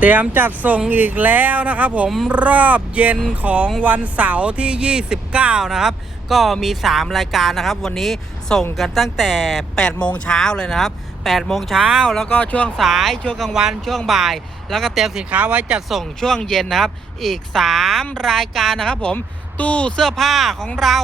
เตรียมจัดส่งอีกแล้วนะครับผมรอบเย็นของวันเสาร์ที่ 29 นะครับ ก็มี 3 รายการนะครับ วันนี้ส่งกันตั้งแต่ 8 โมงเช้าเลยนะครับ 8 โมงเช้าแล้วก็ช่วงสายช่วงกลางวันช่วงบ่าย แล้วก็เตรียมสินค้าไว้จัดส่งช่วงเย็นนะครับ อีก 3 รายการนะครับผมตู้เสื้อผ้าของเรา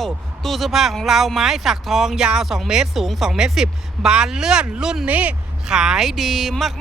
ตู้เสื้อผ้าของเราไม้สักทองยาว 2 เมตรสูง 2 เมตร10 บานเลื่อนรุ่นนี้ขายดี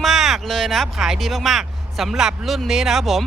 มากๆเลยนะครับ ขายดีมากๆ สำหรับรุ่นนี้นะครับผม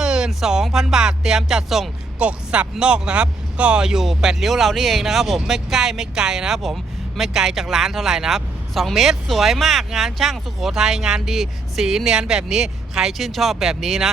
32,000 บาทเตรียมจัดส่งกกสับนอกนะครับ ก็อยู่แปดริ้วเรานี่เองนะครับผมไม่ใกล้ไม่ไกลนะครับผมไม่ไกลจากร้านเท่าไหร่นะครับ2 เมตรสวยมากงานช่างสุโขทัยงานดีสีเนียนแบบนี้ใครชื่นชอบแบบนี้นะ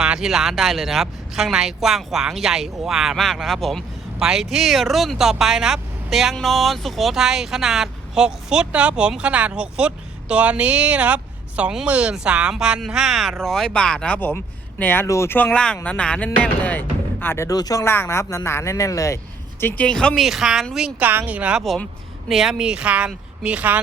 มาที่ร้านได้เลยนะครับ ข้างในกว้างขวางใหญ่โออามากนะครับผมไปที่รุ่นต่อไปนะครับ เตียงนอนสุโขทัยขนาด 6 ฟุตนะครับผมขนาด 6 ฟุต ตัวนี้นะครับ 23,500 บาทนะครับผมเนี่ยดูช่วงล่างหนาๆแน่น ๆ เลยอะเดี๋ยวดูช่วงล่างนะครับหนาๆแน่นๆเลย จริง ๆเขามีคานวิ่งกลางอีกนะครับผมเนี่ยมีคานมีคาน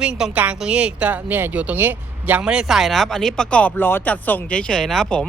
วิ่งตรงกลางตรงนี้อีกแต่เนี่ยอยู่ตรงนี้ยังไม่ได้ใส่นะครับ อันนี้ประกอบล้อจัดส่งเฉยๆนะครับผม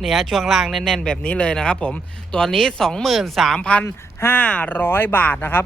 เนี่ยช่วงล่างแน่น ๆ แบบนี้เลยนะครับผมตัวนี้ 23,500 บาทนะครับ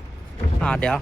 อ่าเดี๋ยว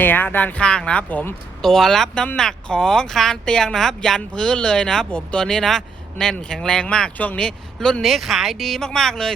นี่ฮะด้านข้างนะครับผมตัวรับน้ำหนักของคานเตียงนะครับ ยันพื้นเลยนะครับผมตัวนี้นะ แน่นแข็งแรงมากช่วงนี้ รุ่นนี้ขายดีมากๆเลย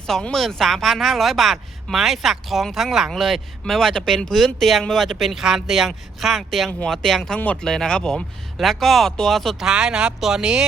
23,500 บาท ไม้สักทองทั้งหลังเลย ไม่ว่าจะเป็นพื้นเตียง ไม่ว่าจะเป็นคานเตียง ข้างเตียงหัวเตียงทั้งหมดเลยนะครับผมแล้วก็ตัวสุดท้ายนะครับ ตัวนี้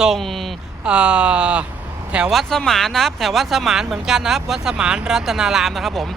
ส่งแถววัดสมานนะครับ แถววัดสมานเหมือนกันนะครับ วัดสมานรัตนารามนะครับผม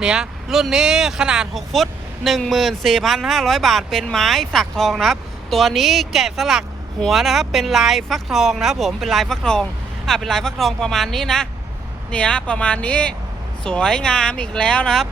เนี่ยรุ่นนี้ขนาด 6 ฟุต 14,500 บาทเป็นไม้สักทองนะครับ ตัวนี้แกะสลักหัวนะครับ เป็นลายฟักทองนะครับผมเป็นลายฟักทองอ่าเป็นลายฟักทองประมาณนี้นะเนี่ยประมาณนี้สวยงามอีกแล้วนะครับ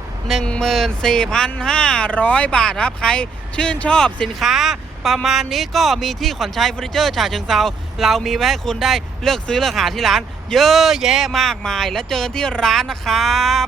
14,500 บาทครับ ใครชื่นชอบสินค้าประมาณนี้ก็มีที่ขวัญชัยเฟอร์นิเจอร์ฉะเชิงเซาเรามีไว้ให้คุณได้เลือกซื้อเลือกหาที่ร้าน เยอะแยะมากมาย แล้วเจอกันที่ร้านนะครับ